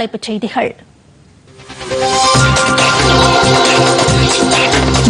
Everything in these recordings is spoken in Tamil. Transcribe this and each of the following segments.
தலைப்புச் செய்திகள்.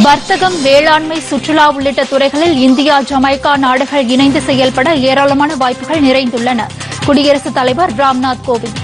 வர்த்தகம் வேளாண்மை சுற்றுலா உள்ளிட்ட துறைகளில் இந்தியா ஜமைக்கா நாடுகள் இணைந்து செயல்பட ஏராளமான வாய்ப்புகள் நிறைந்துள்ளன. குடியரசுத் தலைவர் ராம்நாத் கோவிந்த்.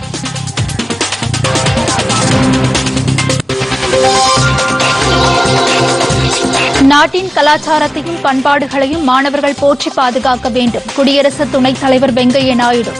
நாட்டின் கலாச்சாரத்தையும் பண்பாடுகளையும் மாணவர்கள் போற்றி பாதுகாக்க வேண்டும். குடியரசு துணைத் தலைவர் வெங்கையா நாயுடு.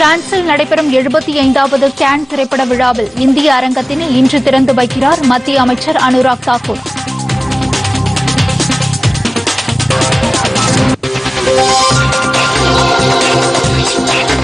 பிரான்சில் நடைபெறும் எழுபத்தி ஐந்தாவது கேன் திரைப்பட விழாவில் இந்திய அரங்கத்தினை இன்று திறந்து வைக்கிறார் மத்திய அமைச்சர் அனுராக் தாக்கூர்.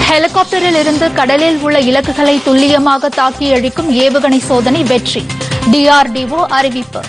ஹெலிகாப்டரில் இருந்து கடலில் உள்ள இலக்குகளை துல்லியமாக தாக்கி அழிக்கும் ஏவுகணை சோதனை வெற்றி. டிஆர்டிஓ அறிவிப்பு.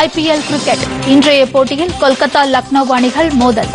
IPL cricket. இன்றைய போட்டியில் கொல்கத்தா லக்னோ அணிகள் மோதல்.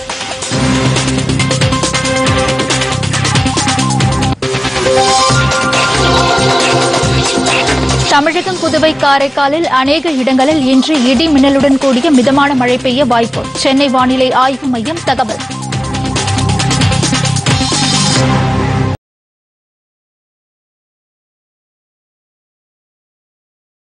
தமிழகம் புதுவை காரைக்காலில் அநேக இடங்களில் இன்று இடி மின்னலுடன் கூடிய மிதமான மழை பெய்ய வாய்ப்பு. சென்னை வானிலை ஆய்வு மையம் தகவல்.